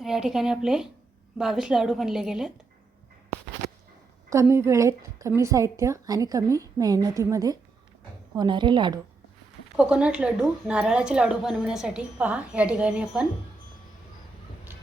तर या ठिकाणी आपले बावीस लाडू बनले गेलेत. कमी वेळेत कमी साहित्य आणि कमी मेहनतीमध्ये होणारे लाडू. कोकोनट लड्डू नारळाचे लाडू बनवण्यासाठी पहा या ठिकाणी आपण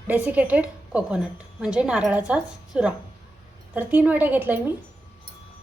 डेसिकेटेड कोकोनट म्हणजे नारळाचाच चुरा. तर तीन वाट्या घेतला आहे मी.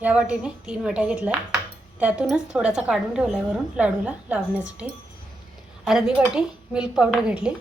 या वाटीने तीन वाट्या घेतला आहे त्यातूनच थोडासा काढून ठेवला आहे वरून लाडूला लावण्यासाठी. अर्धी वाटी मिल्क पावडर घेतली.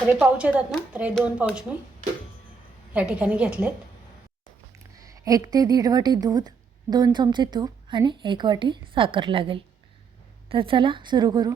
तर हे पाऊच येतात ना? तर हे दोन पाऊच मी या ठिकाणी घेतलेत. एक ते दीड वाटी दूध दोन चमचे तूप आणि एक वाटी साखर लागेल. तर चला सुरू करू.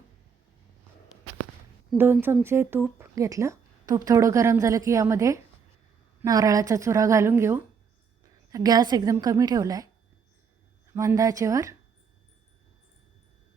दोन चमचे तूप घेतलं. तूप थोडं गरम झालं की यामध्ये नारळाचा चुरा घालून घेऊ. गॅस एकदम कमी ठेवला आहे मंदाचेवर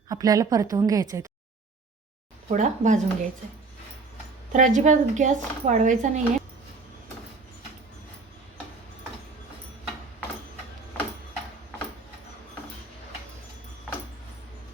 आपल्याला परतवून घ्यायचं आहे थोडा भाजून घ्यायचा आहे तर अजिबात गॅस वाढवायचा नाही आहे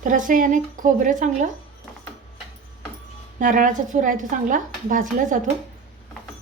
तर असं याने खोबरं चांगलं नारळाचा चुरा आहे तो चांगला भाजला जातो.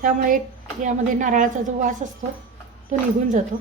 त्यामुळे एक यामध्ये नारळाचा जो वास असतो तो निघून जातो.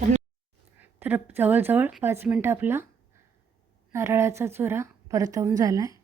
तर- तर जवळजवळ पाच मिनटं आपला नारळाचा चुरा परतवून झाला आहे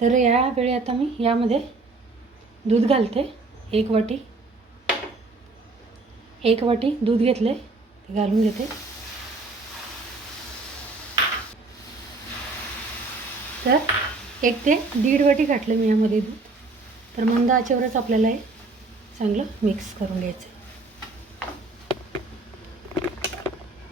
तर यावेळी आता मी यामध्ये दूध घालते. एक वाटी. एक वाटी दूध घेतले ते घालून घेते. तर एक ते दीड वाटी घातलं मी यामध्ये दूध. तर मंद आचेवरच आपल्याला हे चांगलं मिक्स करून घ्यायचं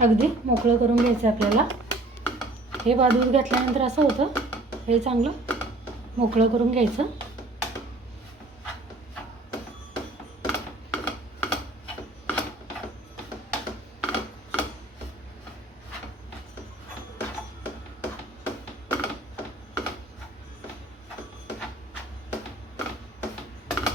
अगदी मोकळं करून घ्यायचं आपल्याला. हे बा घातल्यानंतर असं होतं. हे चांगलं मोकळं करून घ्यायचं.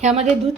ह्यामध्ये दूध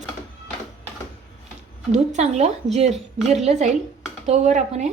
दूध चांगलं जिर जिरलं जाईल तोवर आपण हे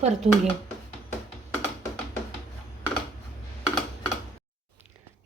परतून घेऊ.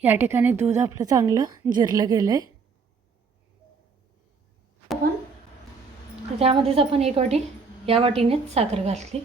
या ठिकाणी दूध आपलं चांगलं जिरलं गेलं आहे आपण तर त्यामध्येच आपण एक वाटी या वाटीनेच साखर घातली.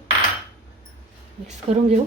मिक्स करून घेऊ.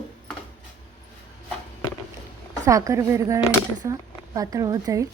साखर विरघळेल तसं पातळ होत जाईल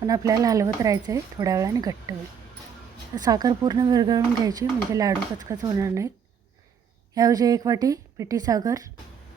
पण आपल्याला हलवत राहायचं आहे थोड्या वेळाने घट्ट होईल. साखर पूर्ण विरघळून घ्यायची म्हणजे लाडू कचकच होणार नाहीत. याऐवजी एक वाटी पिठी साखर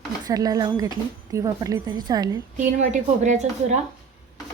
मिक्सरला लावून घेतली. ती वापरली तरी चालेल. तीन वाटी खोबऱ्याचा चुरा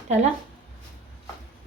त्याला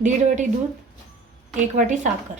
दीड वाटी दूध एक वाटी साखर.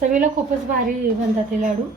चवीला खूपच भारी बनतात हे लाडू.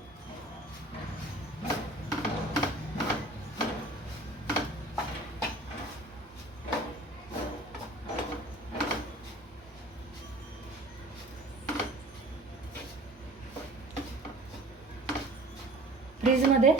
फ्रीजमध्ये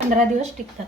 पंधरा दिवस टिकतात.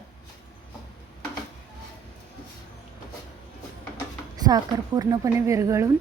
साखर पूर्णपणे विरघळून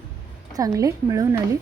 चांगली मिळून आली.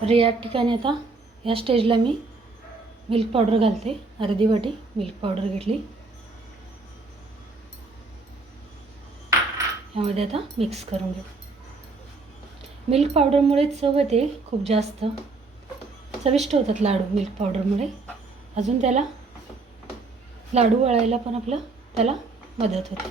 तर या ठिकाणी आता या स्टेजला मी मिल्क पावडर घालते. अर्धी वाटी मिल्क पावडर घेतली. यामध्ये आता मिक्स करून घेऊ. मिल्क पावडरमुळे चव येते खूप जास्त. चविष्ट होतात लाडू मिल्क पावडरमुळे अजून त्याला लाडू वळायला पण आपलं त्याला मदत होते.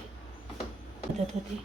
मदत होते.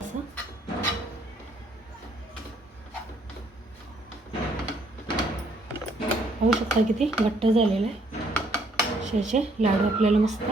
असं. पाहू शकता किती घट्ट झालेलं आहे. असे असे लाडू आपल्याला मस्त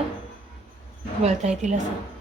वळता येतील असं.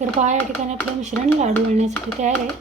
तर पहा या ठिकाणी आपलं मिश्रण लाडू आणण्यासाठी तयार आहे.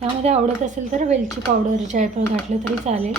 यामध्ये आवडत असेल तर वेलची पावडर जायफळ घातलं तरी चालेल.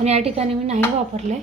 आणि या ठिकाणी मी नाही वापरले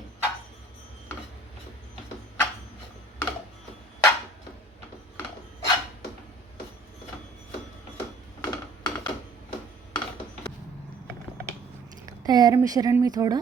तयार मिश्रण मी थोडं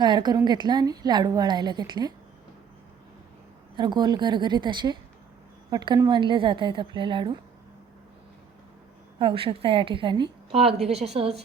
गार करून घेतलं आणि लाडू वळायला घेतले. तर गोल गरगरीत असे पटकन बनले जात आहेत आपले लाडू. पाहू शकता या ठिकाणी. पहा अगदी कसे सहज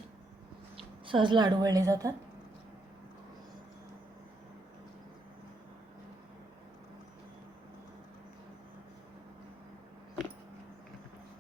सहज लाडू वळले जातात.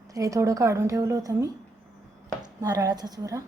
तर हे थोडं काढून ठेवलं होतं मी नारळाचा चुरा.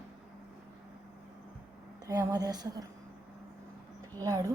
तर यामध्ये असं करून लाडू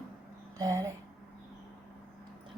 तयार आहे.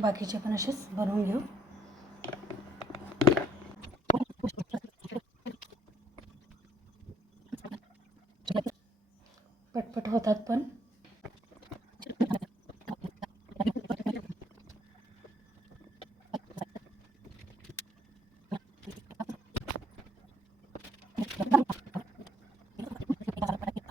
बाकीचे पण असेच बनवून घेऊ. पटपट होतात पण.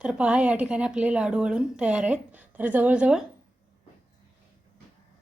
तर पहा या ठिकाणी आपले लाडू वळून तयार आहेत. तर जवळजवळ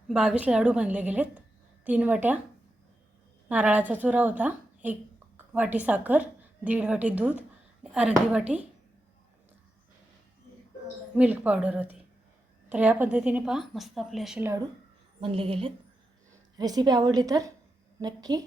बावीस लाडू बनले गेलेत. तीन वाट्या नारळाचा चुरा होता एक वाटी साखर दीड वाटी दूध अर्धी वाटी मिल्क पावडर होती. तर या पद्धतीने पहा मस्त आपले असे लाडू बनले गेलेत. रेसिपी आवडली तर नक्की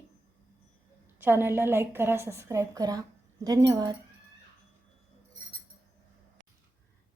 चॅनलला लाईक करा सबस्क्राईब करा. धन्यवाद.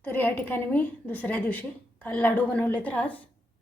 तर या ठिकाणी मी दुसऱ्या दिवशी काल लाडू बनवले तर आज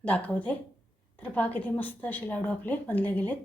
दाखवते. तर पहा किती मस्त असे लाडू आपले बनले गेलेत.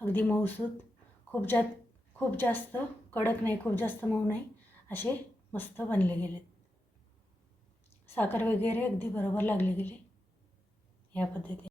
अगदी मऊसूत. खूप जा खूप जास्त कडक नाही खूप जास्त मऊ नाही असे मस्त बनले गेलेत. साखर वगैरे अगदी बरोबर लागले गेले. या पद्धतीने.